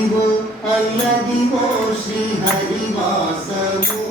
అల్లదివో అల్లదివో శ్రీ హరివాసము.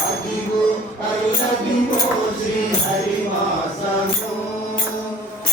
అదివో అల్లదివో శ్రీ హరివాసము.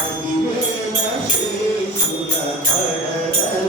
అదివేల శేషుల పడరలమయము.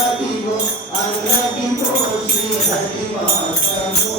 అదివో అల్లదివో శ్రీ హరివాసము.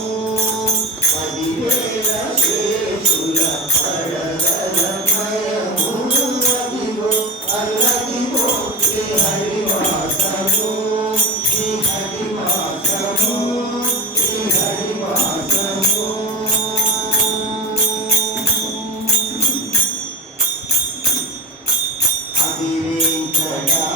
అదివేల శేషుల పడరలమయము.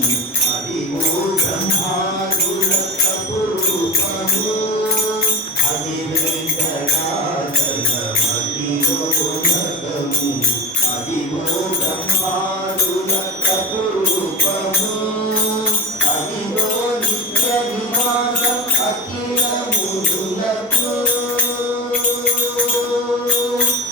啊！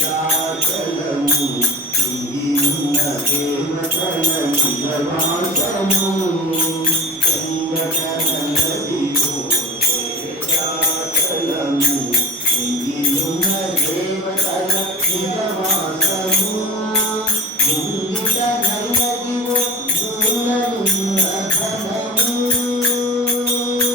శేషాచలము దేవతల నిలవాస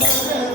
Thank you.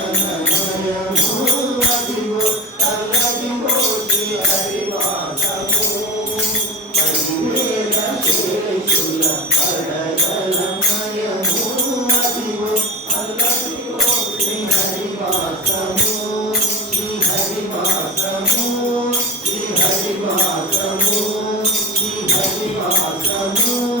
శ్రీవాసము